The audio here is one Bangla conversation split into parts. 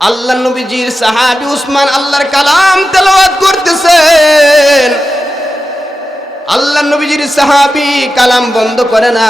আল্লাহ নবীজির সাহাবি উসমান আল্লাহর কালাম তেলাওয়াত করতেছেন। আল্লাহ নবীজির সাহাবি কালাম বন্ধ করে না।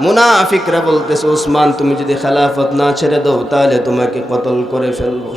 মুনাফিকরা বলতেছে, উসমান, তুমি যদি খেলাফত না ছেড়ে দাও, তাহলে তোমাকে কতল করে ফেলব।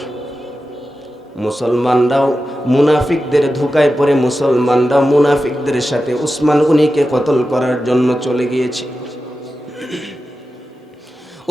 মুসলমানরাও মুনাফিকদের ধোকায় পড়ে, মুসলমানরাও মুনাফিকদের সাথে। উসমান, উনিকে কতল করার জন্য চলে গিয়েছে।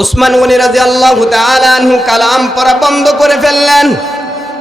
উসমান গনি রাজি আল্লাহ আনহু কালাম পড়া বন্ধ করে ফেললেন।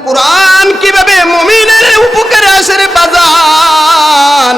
কোরআন কীভাবে মুমিনের উপকারে আসে রে বাজান?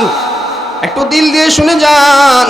একটু দিল দিয়ে শুনে যান।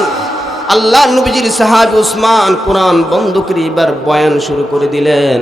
আল্লাহ নবীজির সাহাবি উসমান কোরআন বন্ধ করে এবার বয়ান শুরু করে দিলেন।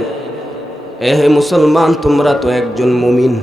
এ হে মুসলমান, তোমরা তো একজন মুমিন।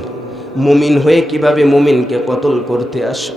মুমিন হয়ে কীভাবে মুমিনকে কতল করতে আসো?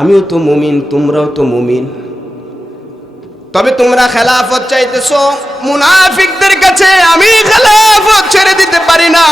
আমিও তো মুমিন, তোমরাও তো মুমিন। তবে তোমরা খেলাফত চাইতেছ। মুনাফিকদের কাছে আমি খেলাফত ছেড়ে দিতে পারি না।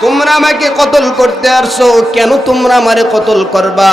তোমরা আমাকে কতল করতে আসছো? কেন তোমরা আমারে কতল করবা?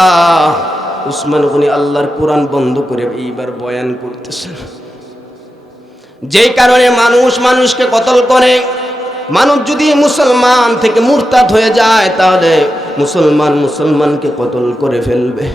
উসমান গনি আল্লাহর কোরআন বন্ধ করে এইবার বয়ান করতেছেন যেই কারণে মানুষ মানুষকে কতল করে। মানুষ যদি মুসলমান থেকে মুরতাদ হয়ে যায়, তাহলে মুসলমান মুসলমানকে কতল করে ফেলবে।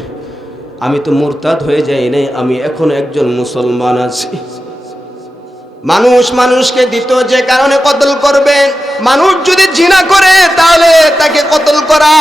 আমি তো মুরতাদ হয়ে যাই নাই, আমি এখন একজন মুসলমান আছি। মানুষ মানুষকে দিত যে কারণে কতল করবে। মানুষ যদি জিনা করে, তাহলে তাকে কতল করা।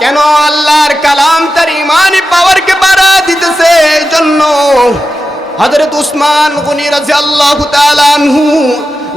কেন আল্লাহর কালাম তার ইমানি পাওয়ারকে বাড়া দিতেছে? এই জন্য হজরত উসমান গনি রাজি আল্লাহ আনহু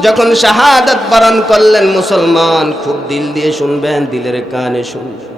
যখন শাহাদাত বরণ করলেন, মুসলমান খুব দিল দিয়ে শুনবেন, দিলের কানে শুনবেন।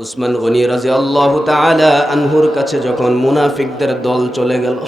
উসমান গনি রাজি আল্লাহ তালা আনহুর কাছে যখন মুনাফিকদের দল চলে গেল,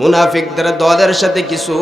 মুনাফিকদের দলের সাথে কিছু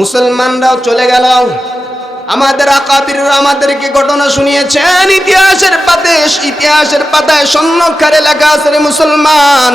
মুসলমানরাও চলে গেল। আমাদের আকাবিররা আমাদেরকে ঘটনা শুনিয়েছেন, ইতিহাসের পাতায় ইতিহাসের পাতায় সন্ন্যক্ষারে লেখা আছে মুসলমান।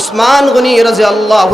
উসমান গনি রাজি আল্লাহ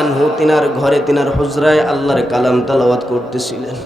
আনহু তিনার ঘরে, তিনার হুজরায় আল্লাহর কালাম তালাওয়াত করতেছিলেন।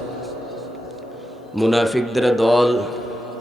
মুনাফিকদের দল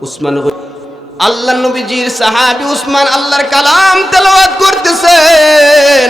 উসমান আল্লাহ নবীজির সাহাবি উসমান আল্লাহর কালাম তেলাওয়াত করতেছেন।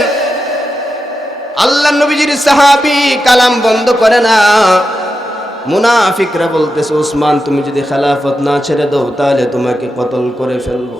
আল্লাহ নবীজির সাহাবি কালাম বন্ধ করে না। মুনাফিকরা বলতেছে, উসমান, তুমি যদি খেলাফত না ছেড়ে দাও, তাহলে তোমাকে কতল করে ফেলব।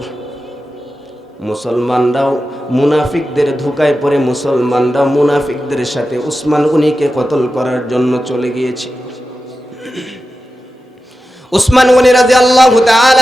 মুসলমানরাও মুনাফিকদের ধোকায় পড়ে মুসলমানরাও মুনাফিকদের সাথে উসমান উনিকে কতল করার জন্য চলে গিয়েছে। উসমান গনি রাজি আল্লাহ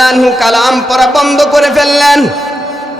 আনহু কালাম পড়া বন্ধ করে ফেললেন।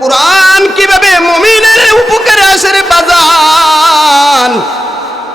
কোরআন কীভাবে মুমিনের উপকারে আসে রে বাজান?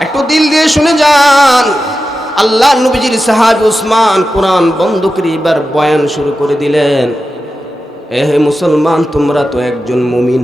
একটু দিল দিয়ে শুনে যান। আল্লাহ নবীজির সাহাবি উসমান কোরআন বন্ধ করে এবার বয়ান শুরু করে দিলেন। এ হে মুসলমান, তোমরা তো একজন মুমিন।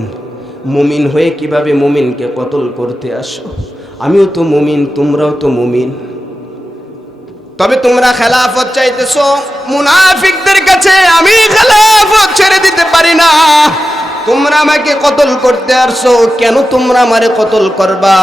মুমিন হয়ে কীভাবে মুমিনকে কতল করতে আসো? আমিও তো মুমিন, তোমরাও তো মুমিন। তবে তোমরা খেলাফত চাইতেছো। মুনাফিকদের কাছে আমি খেলাফত ছেড়ে দিতে পারি না। তোমরা আমাকে কতল করতে আসছো? কেন তোমরা আমারে কতল করবা?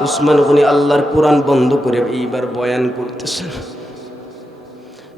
উসমান গনি আল্লাহর কোরআন বন্ধ করে এইবার বয়ান করতেছেন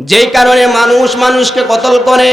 যেই কারণে মানুষ মানুষকে কতল করে।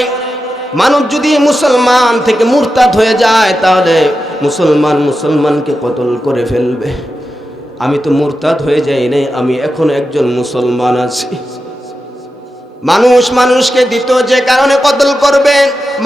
মানুষ যদি মুসলমান থেকে মুরতাদ হয়ে যায়, তাহলে মুসলমান মুসলমানকে কতল করে ফেলবে। আমি তো মুরতাদ হয়ে যাই নাই, আমি এখন একজন মুসলমান আছি। মানুষ মানুষকে দিত যে কারণে কতল করবে।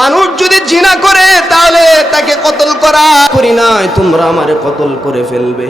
মানুষ যদি জিনা করে, তাহলে তাকে কতল করা করি নাই, তোমরা আমারে কতল করে ফেলবে।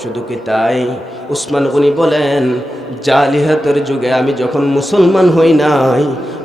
শুধু কি তাই? উসমান গনি বলেন, জালিহাতের যুগে আমি যখন মুসলমান হই নাই,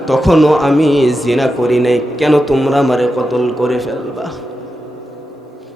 তখনও আমি জিনা করি নাই। কেন তোমরা আমারে কতল করে ফেলবা?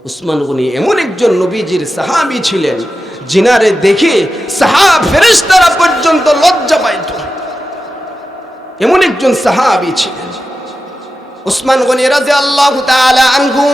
উসমান গনি এমন একজন নবীজির সাহাবি ছিলেন, জিনারে দেখে সাহাব ফেরেশতারা পর্যন্ত লজ্জা পাইত। এমন একজন সাহাবি ছিলেন। উসমান গনি রাজি আল্লাহ আনহু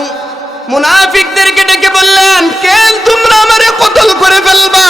মুনাফিকদেরকে ডেকে বললেন, কেন তোমরা আমারে কতল করে ফেলবা?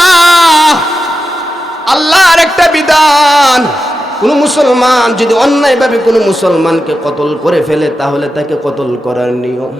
আল্লাহর একটা বিধান, কোন মুসলমান যদি অন্যায়ভাবে কোনো মুসলমানকে কতল করে ফেলে, তাহলে তাকে কতল করার নিয়ম?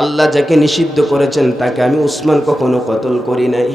আল্লাহ যাকে নিষিদ্ধ করেছেন, তাকে আমি উসমান কখনো কতল করি নাই।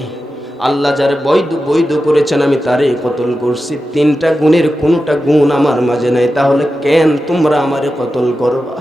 আল্লাহ যার বৈধ বৈধ করেছেন, আমি তারই কতল করছি। তিনটা গুণের কোনটা গুণ আমার মাঝে নাই, তাহলে কেন তোমরা আমারে কতল করবা?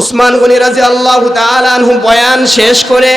উসমান গনি রাজি আল্লাহ বয়ান শেষ করে,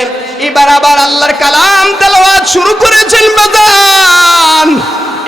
এবার আবার আল্লাহর কালাম তেলাওয়াত শুরু করেছেন বাজান।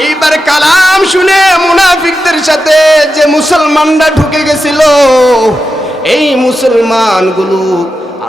এইবার কালাম শুনে মুনাফিকদের সাথে যে মুসলমানরা ঢুকে গেছিল এই মুসলমানগুলো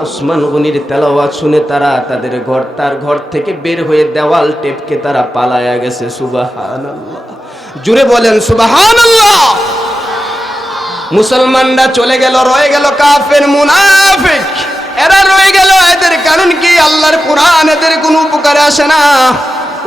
উসমান গনির তেলাওয়াত শুনে তারা তাদের ঘর, তার ঘর থেকে বের হয়ে দেওয়াল টেপকে তারা পালায়া গেছে, সুবাহানাল্লাহ। জুড়ে বলেন, সুবাহানাল্লাহ। মুসলমানরা চলে গেল, রয়ে গেল কাফের, মুনাফিক। এরা রয়ে গেল, এদের কারণ কি? আল্লাহর কোরআন এদের কোনো উপকারে আসে না।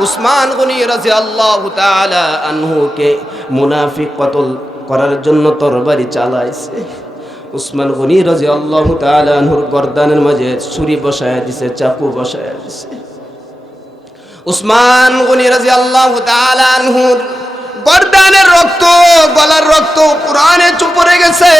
উসমান গনি রাজি আল্লাহ আনহুকে মুনাফিক কতল করার জন্য তরবারি চালাইছে। উসমান গনি রাজি আল্লাহ আনহুর গর্দানের মাঝে ছুরি বসায় দিছে, চাকু বসায় দিছে। উসমান গনি রাজি আল্লাহ আনহুর গর্দানের রক্ত, গলার রক্ত কোরআনে চুপরে গেছে।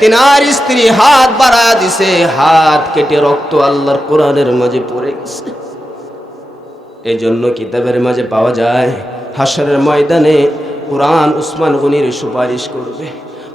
তিনার স্ত্রী হাত বাড়া দিছে, হাত কেটে রক্ত আল্লাহর কোরআনের মাঝে পড়ে গেছে। এই জন্য কিতাবের মাঝে পাওয়া যায় হাসরের ময়দানে কোরআন উসমান গনির সুপারিশ করবে।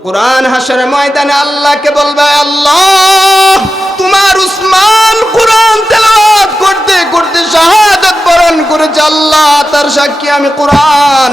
কোরআন হাসরের ময়দানে আল্লাহকে বলবে, আল্লাহ, তোমার উসমান কোরআন তেলাওয়াত করতে করতে শাহাদাত বরণ করেছে। আল্লাহ, তার সাক্ষী আমি কোরআন।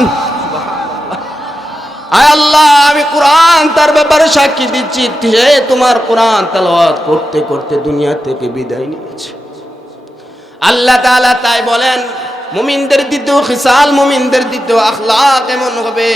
আয় আল্লাহ, আমি কোরআন তার ব্যাপারে সাক্ষী দিচ্ছি। সে তোমার কোরআন তেলাওয়াত করতে করতে দুনিয়া থেকে বিদায় নিয়েছে। আল্লাহ তাআলা তাই বলেন, মুমিনদের দ্বিতীয় খিসাল, মুমিনদের দ্বিতীয় আখলাক এমন হবে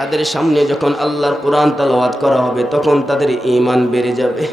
তাদের সামনে যখন আল্লাহর কোরআন তালাওয়াত করা হবে, তখন তাদের ইমান বেড়ে যাবে।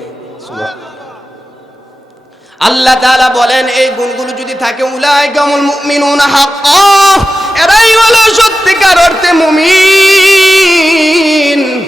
আল্লাহ। তাআলা বলেন, এই গুণগুলো যদি থাকে উলাই কামুল মুমিনুনা হাক্কা। এরাই হলো সত্যিকার অর্থে মুমিন।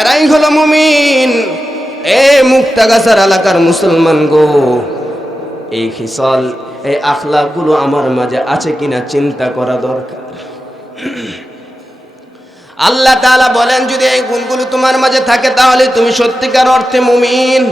এরাই হলো মুমিন। এ মুক্তাগাছার এলাকার মুসলমান গো, এই খিসাল, এই আখলাকগুলো আমার মাঝে আছে কিনা চিন্তা করা দরকার। আল্লাহ তাআলা বলেন, যদি এই গুণগুলো তোমার মাঝে থাকে, তাহলে তুমি সত্যিকার অর্থে মুমিন।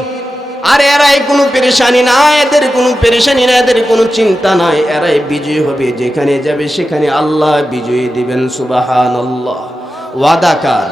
আর এরাই কোনো পেরেশানি নাই এদের কোনো পেরেশানি নাই এদের কোনো চিন্তা নাই এরাই বিজয়ী হবে। যেখানে যাবে, সেখানে আল্লাহ বিজয়ী দিবেন সুবাহান আল্লাহ ওয়াদাকার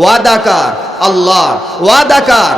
ওয়াদাকার আল্লাহ। ওয়াদাকার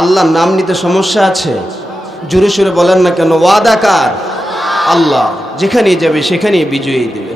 আল্লাহর নাম নিতে সমস্যা আছে? জোরে সুরে বলেন না কেন ওয়াদাকার আল্লাহ। যেখানেই যাবে, সেখানেই বিজয়ী দিবেন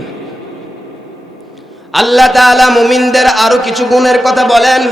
আল্লাহ তাআলা মুমিনদের আরও কিছু গুণের কথা বলেন,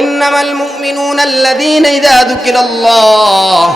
ইন্নামাল মুমিনুনা আল্লাযীনা ইযা যুকিরাল্লাহ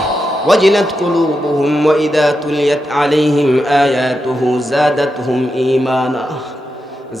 ওয়াজিলাত কুলুবুহুম ওয়া ইযা তুলিয়াত আলাইহিম আয়াতুহু যাদাতহুম ঈমানা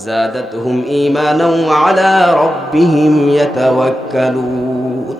যাদাতহুম ঈমানা ওয়া আলা রাব্বিহিম ইয়াতাওয়াক্কালুন।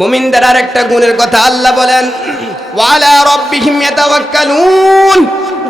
মুমিনদের আরেকটা গুণের কথা আল্লাহ বলেন, ওয়া আলা রাব্বিহিম ইয়াতাওয়াক্কালুন।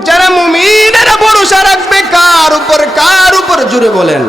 যারা মুমিন এরা ভরসা রাখবে, কার উপর কার উপর জুড়ে বলেন?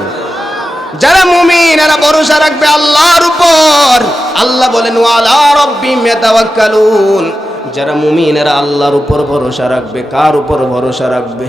যারা মুমিন এরা ভরসা রাখবে আল্লাহর উপর, আল্লাহ বলেন, ওয়ালা রব্বিহিম ইয়াতাওয়াক্কালুন। যারা মুমিন এরা আল্লাহর উপর ভরসা রাখবে, কার উপর ভরসা রাখবে?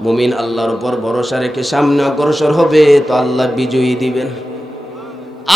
মুমিন আল্লাহর উপর ভরসা রেখে সামনে অগ্রসর হবে, তো আল্লাহ বিজয়ী দিবেন।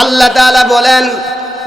আল্লাহ তাআলা বলেন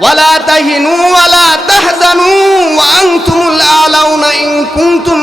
ওয়ালা তাহিনু ওয়ালা তাহজানু ওয়া আনতুমুল আলাউনা ইন কুনতুম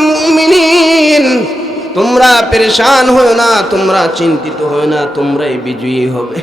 তোমরা পেরেশান হও না, তোমরা চিন্তিত হও না, তোমরাই বিজয়ী হবে।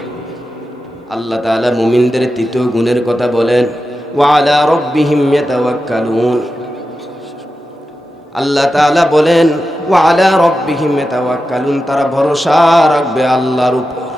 আল্লাহ তাআলা মুমিনদের তৃতীয় গুণের কথা বলেন, ওয়ালা রব্বিহিম আল্লাহ তাআলা বলেন, ওয়ালা তারা ভরসা রাখবে আল্লাহর উপর।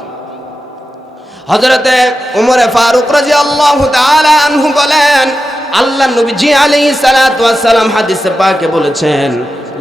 হজরতে উমরে ফারুক রাজি আল্লাহ আনহু বলেন, আল্লাহ নবীজি আলী সালাম হাদিসে পাকে বলেছেন,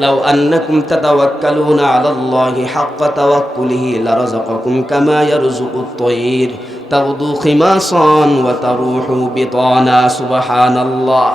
লাউ আন্নাকুম তাতাওয়াক্কালুনা আলাল্লাহি হাক্কা তাওয়াক্কুলিহি লারাযাকাকুম কামা ইয়ারযুকুত তায়র তাগদু খিমাসান ওয়া তারুহু বিতানা, সুবহানাল্লাহ।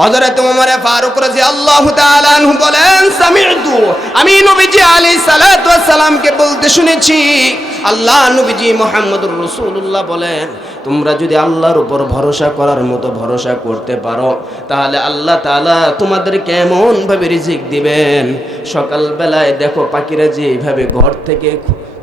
হযরত ওমর ফারুক রাদিয়াল্লাহু তাআলা আনহু বলেন, সামি'তু, আমি নবীজি আলাইহিস সালাতু ওয়াস সালামকে বলতে শুনেছি। আল্লাহ নবীজি মোহাম্মদুর রসুল্লাহ বলেন, তোমরা যদি আল্লাহর উপর ভরসা করার মতো ভরসা করতে পারো, তাহলে আল্লাহ তাআলা তোমাদের কেমন ভাবে রিজিক দিবেন। সকালবেলায় দেখো পাখিরা যে এইভাবে ঘর থেকে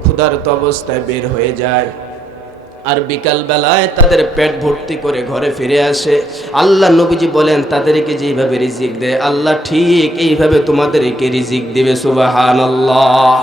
ক্ষুধার্ত অবস্থায় বের হয়ে যায়। আর বিকাল বেলায় তাদের পেট ভর্তি করে ঘরে ফিরে আসে। আল্লাহ নবীজি বলেন, তাদেরকে যেইভাবে রিজিক দেয়, আল্লাহ ঠিক এইভাবে তোমাদেরকে রিজিক দিবে সুবাহান আল্লাহ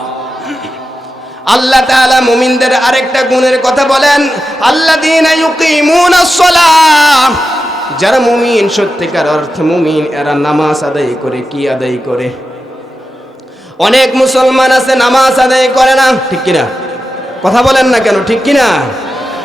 আল্লাহ তাআলা মুমিনদের আরেকটা গুণের কথা বলেন ইউকিমুনাস সালাহ। যারা মুমিন, সত্যিকার অর্থে মুমিন, এরা নামাজ আদায় করে কি আদায় করে? অনেক মুসলমান আছে, নামাজ আদায় করে না, ঠিক কিনা? কথা বলেন না কেন, ঠিক কিনা?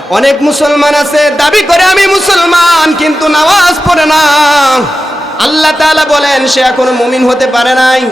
অনেক মুসলমান আছে, দাবি করে আমি মুসলমান, কিন্তু নামাজ পড়ে না। আল্লাহ তাআলা বলেন, সে এখনও মুমিন হতে পারে নাই।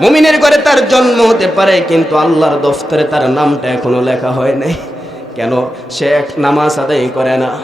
মুমিনের ঘরে তার জন্ম হতে পারে, কিন্তু আল্লাহর দফতরে তার নামটা এখনও লেখা হয় নাই। কেন? সে এক নামাজ আদায় করে না।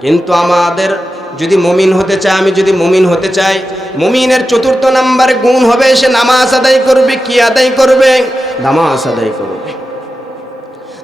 কিন্তু আমাদের যদি মুমিন হতে চায়, আমি যদি মুমিন হতে চাই, মুমিনের চতুর্থ নাম্বার গুণ হবে, সে নামাজ আদায় করবে, কি আদায় করবে? নামাজ আদায় করবে।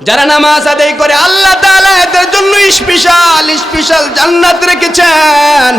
যারা নামাজ আদায় করে, আল্লাহ তাআলা এদের জন্য স্পেশাল স্পেশাল জান্নাত রেখেছেন।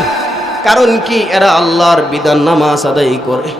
কারণ কি? এরা আল্লাহর বিধান নামাজ আদায় করে।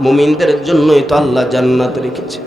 মুমিনদের জন্যই তো আল্লাহ জান্নাত রেখেছেন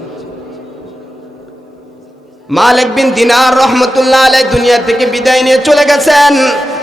মালিক বিন দিনার রহমতুল্লাহ আলাই দুনিয়া থেকে বিদায় নিয়ে চলে গেছেন।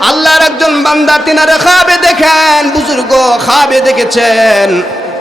আল্লাহর একজন বান্দা, তিনারা খাবে দেখেন, বুজুর্গ খাবে দেখেছেন।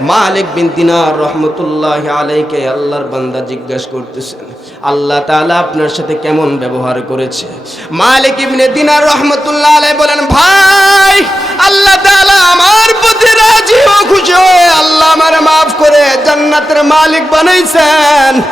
মালিক বিন দিনার রহমতুল্লাহ আলাইকে আল্লাহর বান্দা জিজ্ঞাসা করতেছেন আল্লাহ তাআলা আপনার সাথে কেমন ব্যবহার করেছে? মালিক ইবনে দিনার রহমতুল্লাহ আলাই বলেন, ভাই, আল্লাহ তাআলা আমার প্রতি রাজি ও খুশি হয়ে আল্লাহ আমার মাফ করে জান্নাতের মালিক বানাইছেন।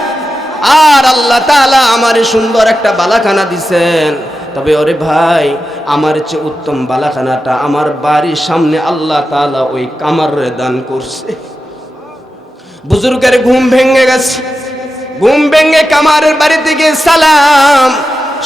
আর আল্লাহ তাআলা আমার সুন্দর একটা বালাখানা দিছেন। তবে ওরে ভাই, আমার চেয়ে উত্তম বালাখানাটা আমার বাড়ির সামনে আল্লাহ তাআলা ওই কামারে দান করছে। বুজুর্গের ঘুম ভেঙে গেছে। ঘুম ভেঙে কামারের বাড়ি থেকে সালাম।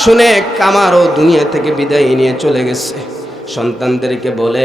শুনে কামারও দুনিয়া থেকে বিদায় নিয়ে চলে গেছে। সন্তানদেরকে বলে,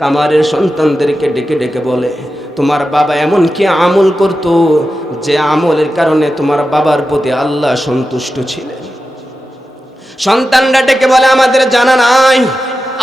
কামারের সন্তানদেরকে ডেকে ডেকে বলে, তোমার বাবা এমন কি আমল করত যে আমলের কারণে তোমার বাবার প্রতি আল্লাহ সন্তুষ্ট ছিলেন। সন্তানরা ডেকে বলে, আমাদের জানা নাই,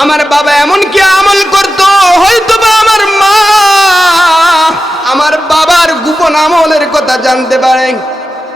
আমার বাবা এমন কি আমল করত হয়তো আমার মা আমার বাবার গোপন আমলের কথা জানতে পারে।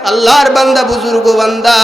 আল্লাহর বান্দা, বুজুর্গ বান্দা,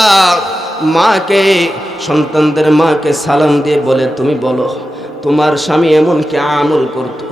মাকে, সন্তানদের মাকে সালাম দিয়ে বলে, তুমি বলো, তোমার স্বামী এমন কি আমল করতো?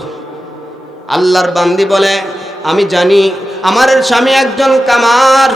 আল্লাহর বান্দি বলে, আমি জানি, আমার স্বামী একজন কামার।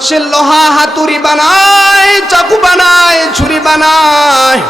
সে লোহা হাতুড়ি বানায়, চাকু বানায়, ছুরি বানায়।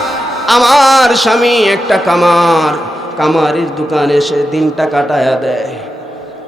আমার স্বামী একটা কামার। কামারের দোকানে সে দিনটা কাটায়া দেয়।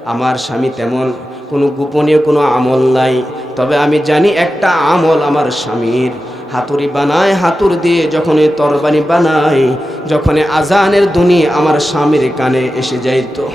আমার স্বামী তেমন কোনো গোপনীয় কোনো আমল নাই। তবে আমি জানি একটা আমল আমার স্বামীর। হাতুড়ি বানায় হাতুর দিয়ে যখন তরবানি বানায় যখন আজানের দুনি আমার স্বামীর কানে এসে যাইতো।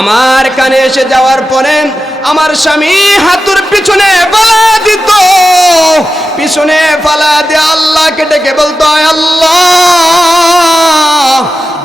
আমার কানে এসে যাওয়ার পরে আমার স্বামী হাতুর পিছনে দিত। পিছনে পালা দিয়ে আল্লাহকে ডেকে বলতো আল্লাহ,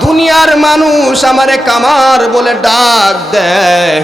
দুনিয়ার মানুষ আমারে কামার বলে ডাক দেয়।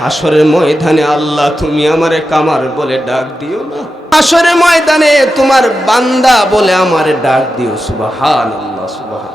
হাসরের ময়দানে আল্লাহ তুমি আমারে কামার বলে ডাক দিও না। হাসরের ময়দানে তোমার বান্দা বলে আমারে ডাক দিও সুবাহান আল্লাহ সুবাহান।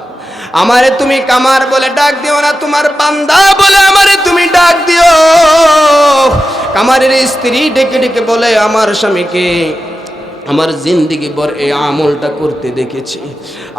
আমারে তুমি কামার বলে ডাক দিও না, তোমার বান্দা বলে আমারে তুমি ডাক দিও। কামারের স্ত্রী ডেকে ডেকে বলে, আমার স্বামীকে আমার জিন্দিগি বর এই আমলটা করতে দেখেছি।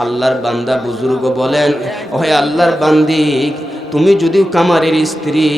আল্লাহর বান্দা বুজুর্গ বলেন, ওহে আল্লাহর বান্দি তুমি যদিও কামারের স্ত্রী,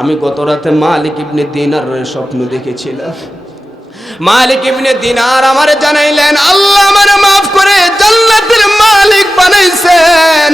আমি গত রাতে মালিক ইবনে দিনার স্বপ্ন দেখেছিলাম। মালিক ইবনে দিনার আমারে জানাইলেন, আল্লাহ আমারে মাফ করে জান্নাতের মালিক বানাইছেন।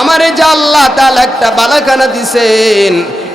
আমারে যে আল্লাহ তাআলা একটা বালাখানা দিছেন,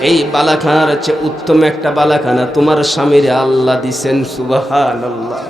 এই বালাখানার চেয়ে উত্তম একটা বালাখানা তোমার স্বামীর আল্লাহ দিছেন, সুবহানাল্লাহ।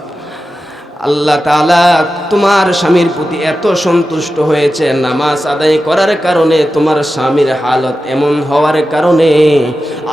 আল্লাহ তাআলা তোমার স্বামীর প্রতি এত সন্তুষ্ট হয়েছে, নামাজ আদায় করার কারণে তোমার স্বামীর হালত এমন হওয়ার কারণে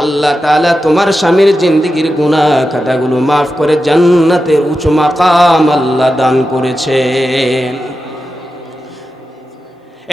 আল্লাহ তাআলা তোমার স্বামীর জিন্দিগির গুনাহ খাতাগুলো মাফ করে জান্নাতের উঁচু মাকাম আল্লাহ দান করেছেন।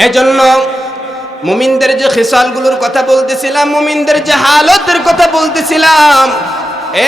এজন্য মুমিনদের যে খেসালগুলোর কথা বলতেছিলাম, মুমিনদের যে হালতের কথা বলতেছিলাম,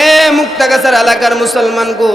এ মুক্তাগাছার এলাকার মুসলমান গো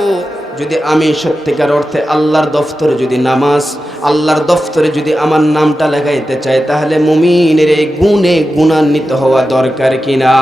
যদি আমি সত্যিকার অর্থে আল্লাহর দফতরে যদি নামাজ আল্লাহর দফতরে যদি আমার নামটা লেখাইতে চাই তাহলে মুমিনের এই গুণে গুণান্বিত হওয়া দরকার কিনা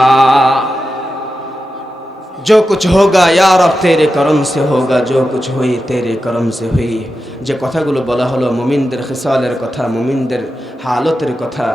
जो कुछ होगा या रब तेरे करम से होगा जो कुछ हुई तेरे করম সে হুই যে কথাগুলো বলা হলো মুমিনদের খেসালের কথা মুমিনদের হালতের কথা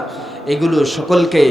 এগুলো সকলকে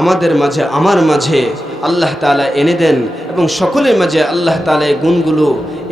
আমাদের মাঝে, আমার মাঝে আল্লাহ তালা এনে দেন এবং সকলের মাঝে আল্লাহ তালা গুণগুলো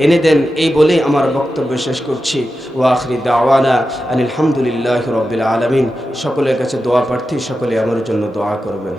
এনে দেন, এই বলেই আমার বক্তব্য শেষ করছি। ও আখরি দাওয়ানা আনিলামদুলিল্লাহ রবিল আলমিন। সকলের কাছে দোয়া প্রার্থী সকলে আমার জন্য দোয়া করবেন।